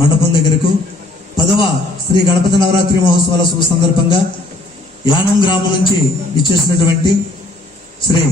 మండపం దగ్గరకు. పదవ శ్రీ గణపతి నవరాత్రి మహోత్సవాల శుభ సందర్భంగా యానం గ్రామం నుంచి ఇచ్చేసినటువంటి శ్రీ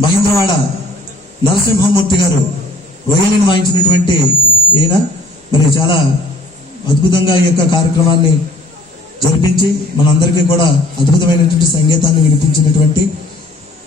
మహేంద్రవాడ నరసింహమూర్తి గారు వయలిన్ వాయించినటువంటి ఈయన. మరి చాలా అద్భుతంగా ఈ యొక్క కార్యక్రమాన్ని జరిపించి మనందరికీ కూడా అద్భుతమైనటువంటి సంగీతాన్ని వినిపించినటువంటి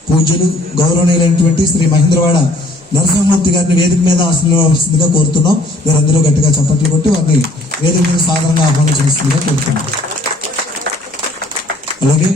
పూజ్యులు గౌరవనీయులైనటువంటి శ్రీ మహేంద్రవాడ నరసింహమూర్తి గారిని వేదిక మీద ఆశీర్వదించవలసిందిగా కోరుతున్నాం. మీరందరూ గట్టిగా చప్పట్లు కొట్టి వారిని వేదిక మీద సాధారణంగా ఆహ్వానించవలసిందిగా కోరుతున్నాం. అలాగే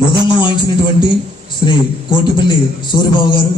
మృదంగం వాయించినటువంటి శ్రీ కోటిపల్లి సూర్యబాబు గారు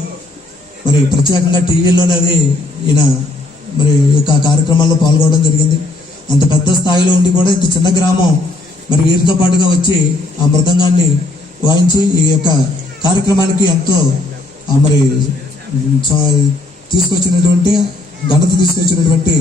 మరి ప్రత్యేకంగా టీవీలోనే అది ఈయన మరి ఈ యొక్క కార్యక్రమాల్లో పాల్గొనడం జరిగింది. అంత పెద్ద స్థాయిలో ఉండి కూడా ఇంత చిన్న గ్రామం మరి వీరితో పాటుగా వచ్చి ఆ మృదంగాన్ని వాయించి ఈ యొక్క కార్యక్రమానికి ఎంతో మరి తీసుకొచ్చినటువంటి ఘనత తీసుకొచ్చినటువంటి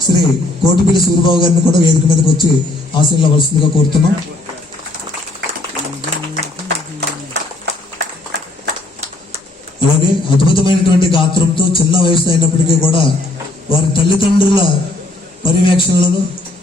శ్రీ కోటిపల్లి సూర్యబాబు గారిని కూడా వేదిక మీదకి వచ్చి ఆశీర్వలసిందిగా కోరుతున్నాం. అలాగే అద్భుతమైనటువంటి గాత్రంతో చిన్న వయసు అయినప్పటికీ కూడా వారి తల్లిదండ్రుల పర్యవేక్షణలను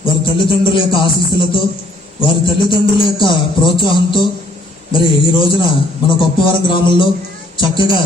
వారి తల్లిదండ్రుల యొక్క ఆశీస్సులతో వారి తల్లిదండ్రుల యొక్క ప్రోత్సాహంతో మరి ఈ రోజున మన కొప్పవరం గ్రామంలో చక్కగా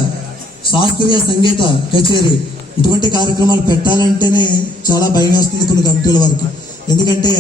శాస్త్రీయ సంగీత కచేరీ. ఇటువంటి కార్యక్రమాలు పెట్టాలంటేనే చాలా భయం వేస్తుంది కొన్ని కమిటీల వరకు. ఎందుకంటే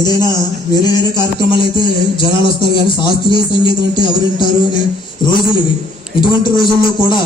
ఏదైనా వేరే వేరే కార్యక్రమాలు అయితే జనాలు వస్తారు కానీ శాస్త్రీయ సంగీతం అంటే ఎవరు వింటారు అనే రోజులు ఇవి. ఇటువంటి రోజుల్లో కూడా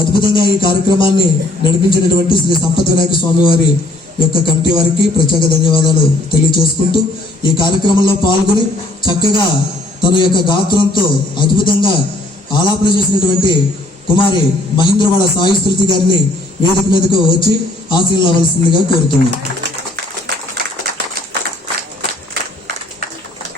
అద్భుతంగా ఈ కార్యక్రమాన్ని నడిపించినటువంటి శ్రీ సంపత్ వినాయక స్వామి వారి యొక్క కమిటీ వారికి ప్రత్యేక ధన్యవాదాలు తెలియజేసుకుంటూ ఈ కార్యక్రమంలో పాల్గొని చక్కగా తన యొక్క గాత్రంతో అద్భుతంగా ఆలాపన చేసినటువంటి కుమారి మహేంద్రవాడ సాయి శృతి గారిని వేదిక మీదకు వచ్చి ఆశీర్లు అవ్వాల్సిందిగా కోరుతున్నాం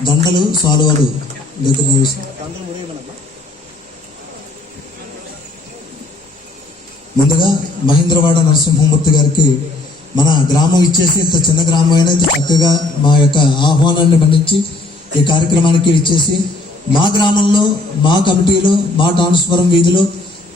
దండలు సాలువాలు దగ్గర ముందుగా మహేంద్రవాడ నరసింహమూర్తి గారికి మన గ్రామం ఇచ్చేసి ఇంత చిన్న గ్రామం అయినా ఇంత చక్కగా మా యొక్క ఆహ్వానాన్ని మన్నించి ఈ కార్యక్రమానికి ఇచ్చేసి మా గ్రామంలో మా కమిటీలో మా ట్రాన్స్ఫరం వీధిలో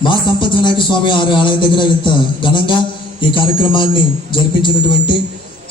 మా సంపత్ వినాయక స్వామి వారి ఆలయం దగ్గర ఇంత ఘనంగా ఈ కార్యక్రమాన్ని జరిపించినటువంటి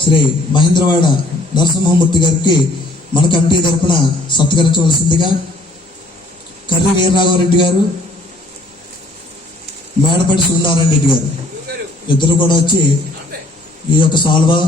శ్రీ మహేంద్రవాడ నరసింహమూర్తి గారికి మన కమిటీ తరపున సత్కరించవలసిందిగా కర్రి వీరరాఘవరెడ్డి గారు మేడపడి సుందారాయణ రెడ్డి గారు ఇద్దరు కూడా వచ్చి ఈ యొక్క సాల్వా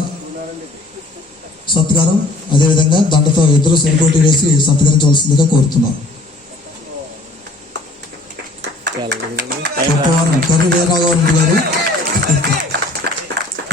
సత్కారం అదేవిధంగా దండతో ఇద్దరు సెల్కోటి వేసి సత్కరించవలసిందిగా కోరుతున్నాం.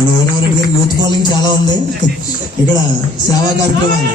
వీరరాఘవరెడ్డి గారికి యూత్ ఫాలోయింగ్ చాలా ఉంది. ఇక్కడ సేవా కార్యక్రమాలు.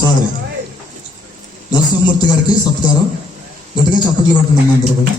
సాల్వా నరసింహమూర్తి గారికి సత్కారం. గట్టిగా చప్పట్లు కొట్టండి అందరూ కూడా.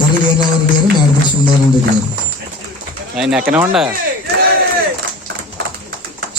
కర్రి వీరరాఘవరెడ్డి గారు మేడపడి సుండారాయణ రెడ్డి గారు. ఆయన ఎక్కనే ఉండ?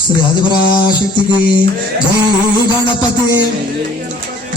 శ్రీ ఆదిపరాశక్తికి జై గణపతి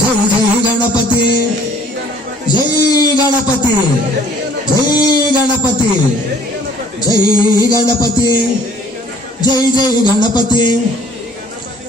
జై జై గణపతి జై గణపతి. జై గణపతి. జై గణపతి. జై జై గణపతి.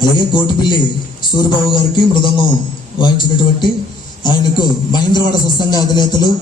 అలాగే కోటిపిల్లి సూర్యబాబు గారికి మృదంగం వాయించినటువంటి ఆయనకు మహేంద్రవాడ సత్సంగ అధినేతలు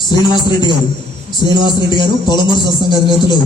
శ్రీనివాసరెడ్డి గారు శ్రీనివాసరెడ్డి గారు పొలమూరు సత్సంగ అధినేతలు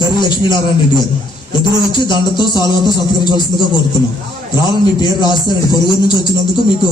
కర్రీ లక్ష్మీనారాయణ రెడ్డి గారు. ఇద్దరు వచ్చి దండతో సాల్వంతో సత్కరించవలసిందిగా కోరుతున్నాం. రావాలని మీ పేరు రాస్తారండి పొరుగురు నుంచి వచ్చినందుకు మీకు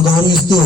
గౌరవిస్తూ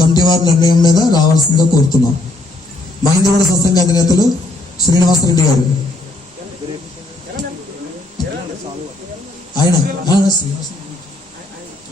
కమిటీ వారి నిర్ణయం మీద రావాల్సిందిగా కోరుతున్నాం. మహేంద్రవాడ సత్సంగ అధినేతలు శ్రీనివాసరెడ్డి గారు. ఆయన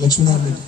లక్ష్మీనారాయణ రెడ్డి.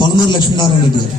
పొలమూరు లక్ష్మీనారాయణ రెడ్డి గారు.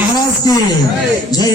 మహారాజ్కి జై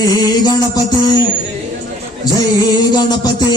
గణపతి. జై గణపతి.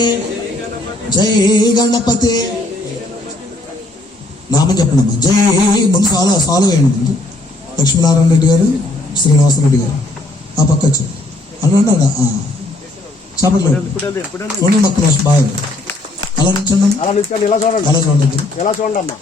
జై గణపతి. నామం చెప్పండి అమ్మా. జై ముందు సాలు సాలు వేయండి. ముందు లక్ష్మీనారాయణ రెడ్డి గారు శ్రీనివాస రెడ్డి గారు. ఆ పక్క వచ్చి. అనండి అన్న చప్పట్లు ఉండండి ఒక్క నిమిషం బాగా అలా నుంచండి అలా చూడండి. చూడండి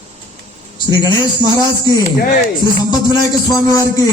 శ్రీ గణేష్ మహారాజ్కి. శ్రీ సంపత్ వినాయక స్వామి వారికి.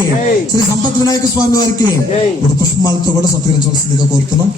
శ్రీ సంపత్ వినాయక స్వామి వారికి. ఇప్పుడు పుష్పమాలతో కూడా సత్కరించవలసిందిగా కోరుతున్నాం.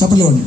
చెప్పలేవండి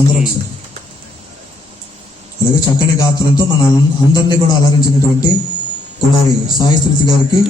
అందరూ అలాగే చక్కని గాత్రంతో మన అందరినీ కూడా అలరించినటువంటి కుమారి సాయి స్థితి గారికి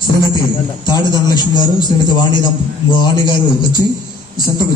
శ్రీమతి తాడి ధనలక్ష్మి గారు శ్రీమతి వాణి వాణి గారు వచ్చి సెంటర్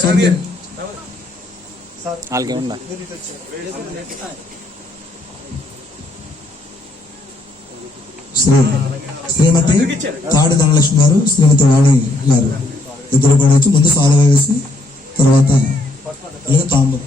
సార్ ఉందా శ్రీ శ్రీమతి తాడి ధనలక్ష్మి గారు శ్రీమతి వాణి గారు ఇద్దరు కూడా వచ్చి ముందు సాల్వ వేసి తర్వాత తాంబూలం.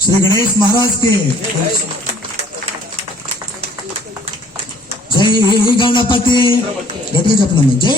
శ్రీ గణేష్ మహారాజ్కి జై గణపతి గట్టిగా చెప్పండి జై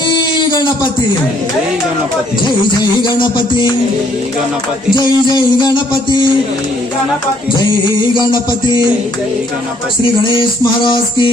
గణపతి జై గణపతి జై జై గణపతి జై గణపతి జై జై గణపతి గణపతి జై గణపతి జై గణపతి శ్రీ గణేష్ మహారాజ్కి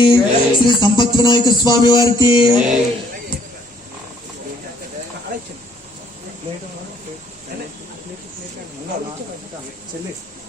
శ్రీ సంపత్ వినాయక స్వామి వారికి చెల్లి